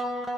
Thank you.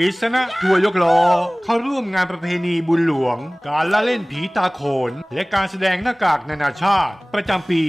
กิษณะทัวร์ยกล้อเข้าร่วมงานประเพณีบุญหลวง การละเล่นผีตาโขน และการแสดงหน้ากากนานาชาติ ประจำปี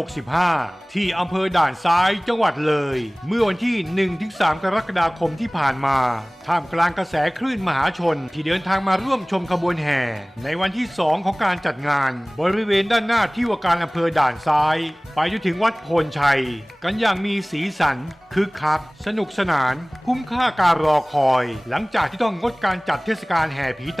2565 ที่อำเภอด่านซ้ายจังหวัดเลย เมื่อวันที่ 1-3 กรกฎาคมที่ผ่านมา ท่ามกลางกระแสคลื่นมหาชนที่เดินทางมาร่วมชมขบวนแห่ ในวันที่ 2 ของการจัดงาน บริเวณด้านหน้าที่ว่าการอำเภอด่านซ้าย ไปจนถึงวัดโพนชัย กันอย่างมีสีสันคึกคัก สนุกสนาน คุ้มค่าการรอคอย หลังจากที่ต้องงดการจัดเทศกาลแห่ผีต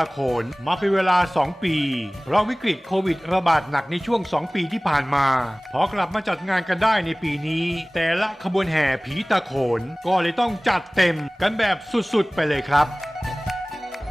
าโขน มาเป็นเวลา 2 ปี เพราะวิกฤตโควิดระบาดหนักในช่วง 2 ปีที่ผ่านมา พอกลับมาจัดงานกันได้ในปีนี้ แต่ละขบวนแห่ผีตาโขน ก็เลยต้องจัดเต็มกันแบบสุดๆไปเลยครับ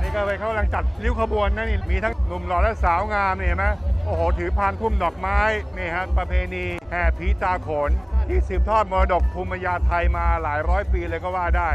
นี่ก็ไปเขากำลังจัดริ้วขบวนนะนี่มีทั้งหนุ่มหล่อและสาวงามนี่เห็นไหมโอ้โห ถือพานพุ่มดอกไม้นี่ฮะประเพณีแห่ผีตาโขน ที่สืบทอดมรดกภูมิปัญญาไทยมาหลายร้อยปีเลยก็ว่าได้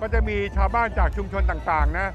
ก็จะมีชาวบ้านจากชุมชนต่างๆ นะ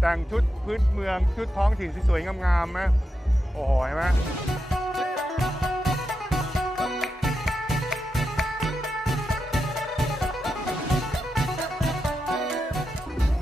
แต่งชุดพื้นเมืองชุดท้องถิ่นสวยๆงามๆนะโอ้โหเห็นไหม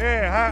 นี่ฮะ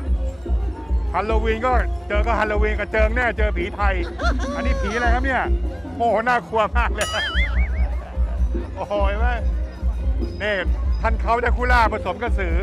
ฮัลโลวีนก็เจอก็ฮัลโลวีนกับเจิงแน่เจอผีไทย อันนี้ผีอะไรครับเนี่ยโอ้โหน่ากลัวมากเลย โอ้โหเห็นไหมนี่ท่านเขาจะคุล่าผสมกระสือ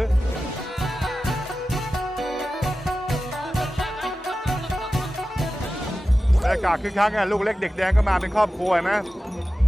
บรรยากาศคึกคักอะลูกเล็กเด็กแดงก็มาเป็นครอบครัวเห็นไหม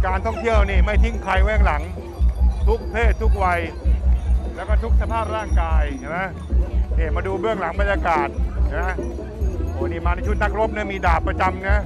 การท่องเที่ยวนี่ไม่ทิ้งใครไว้ข้างหลัง ทุกเพศทุกวัย แล้วก็ทุกสภาพร่างกายเห็นไหมเนี่มาดูเบื้องหลังบรรยากาศนะโอ้นี่มาในชุดนักรบเนี่ยมีดาบประจำนะ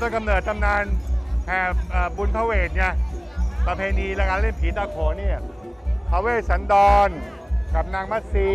ต้นกำเนิดตำนานแห่บุญพระเวทไงประเพณีและการเล่นผีตาโขนเนี่ยพระเวสสันดร กับนางมัตสี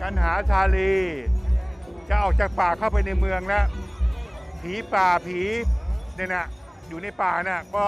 กันหาชาลี จะออกจากป่าเข้าไปในเมืองแล้ว ผีป่าผีเนี่ยนะอยู่ในป่าน่ะก็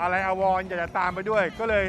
อะไรอาวรอยากจะตามไปด้วย ก็เลย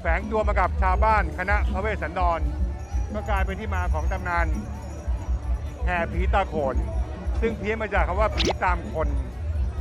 แฝงตัวมากับชาวบ้านคณะพระเวสสันดร ก็กลายเป็นที่มาของตำนานแห่ผีตาโขน ซึ่งเพี้ยนมาจากคำว่าผีตามคน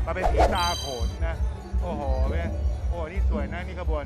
มาเป็นผีตาโขนนะ โอ้โหเว้ยโอ้ นี่สวยนะ นี่ขบวน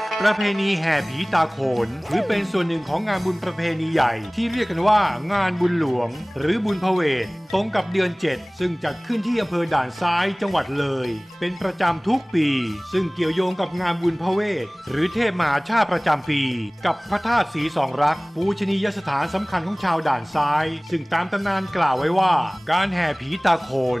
ประเพณีแห่ผีตาโขนถือเป็นส่วนหนึ่งของงานบุญประเพณีใหญ่ ที่เรียกกันว่างานบุญหลวง หรือบุญพระเวทตรงกับเดือน 7 ซึ่งจัดขึ้นที่อำเภอด่านซ้ายจังหวัดเลย เป็นประจำทุกปี ซึ่งเกี่ยวโยงกับงานบุญพระเวทหรือเทพมหาชาติประจำปี กับพระธาตุศรีสองรักปูชนียสถานสำคัญของชาวด่านซ้าย ซึ่งตามตำนานกล่าวไว้ว่า การแห่ผีตาโขน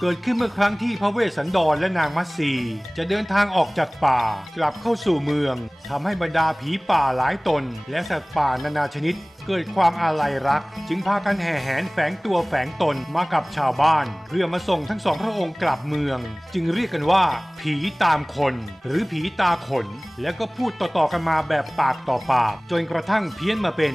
เกิดขึ้นเมื่อครั้งที่พระเวสสันดรและนางมัตสีจะเดินทางออกจากป่า กลับเข้าสู่เมืองทำให้บรรดาผีป่าหลายตน และสัตว์ป่านานาชนิด เกิดความอาลัยรัก จึงพากันแห่แหนแฝงตัวแฝงตนมากับชาวบ้าน เพื่อมาส่งทั้งสองพระองค์กลับเมือง จึงเรียกกันว่า ผีตามคน หรือผีตาขน แล้วก็พูดต่อๆกันมาแบบปากต่อปาก จนกระทั่งเพี้ยนมาเป็น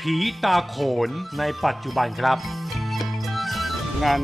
ผีตาโขนในปัจจุบันครับ งาน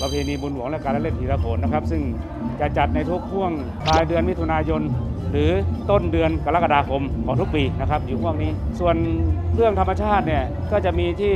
ประเพณีบุญหลวงและการเล่นผีตะโขนนะครับ ซึ่งจะจัดในทุกช่วงปลายเดือนมิถุนายน หรือต้นเดือนกรกฎาคมของทุกปีนะครับ อยู่ช่วงนี้ ส่วนเรื่องธรรมชาติเนี่ยก็จะมีที่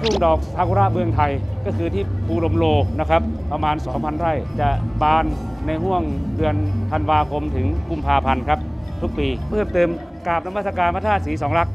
ทุ่งดอกซากุระเมืองไทย ก็คือที่ภูลมโลนะครับ ประมาณ 2,000 ไร่ จะบานในห่วงเดือนธันวาคมถึงกุมภาพันธ์ครับทุกปีเพิ่มเติมกราบนมัสการพระธาตุศรีสองรัก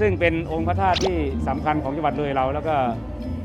ซึ่งเป็นองค์พระธาตุที่สำคัญของจังหวัดเลยเรา แล้วก็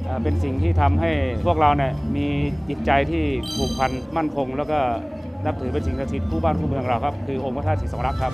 เอ่อเป็นสิ่งที่ทำให้พวกเราเนี่ยมีจิตใจที่ผูกพันมั่นคง แล้วก็ นับถือเป็นสิ่งศักดิ์สิทธิ์คู่บ้านคู่เมืองเราครับ คือองค์พระธาตุศรีสองรักครับ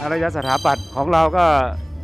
อารยสถาปัตย์ของเราก็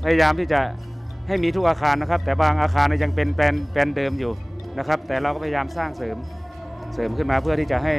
พยายามที่จะให้มีทุกอาคารนะครับ แต่บางอาคารยังเป็นแปลนแปลนเดิมอยู่นะครับ แต่เราก็พยายามสร้างเสริมเสริมขึ้นมาเพื่อที่จะให้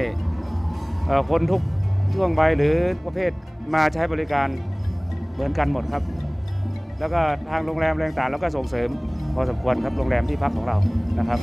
คนทุกช่วงวัยหรือประเภทมาใช้บริการเหมือนกันหมดครับ แล้วก็ทางโรงแรมแรงต่างๆแล้วก็ส่งเสริม พอสมควรครับโรงแรมที่พักของเรานะครับ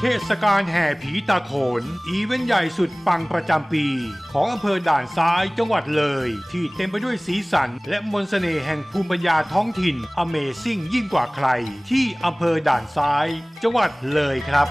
เทศกาลแห่ผีตาโขน อีเวนต์ใหญ่สุดปังประจำปี ของอำเภอด่านซ้ายจังหวัดเลย ที่เต็มไปด้วยสีสัน และมนต์เสน่ห์แห่งภูมิปัญญาท้องถิ่น Amazing ยิ่งกว่าใคร ที่อำเภอด่านซ้าย จังหวัดเลยครับ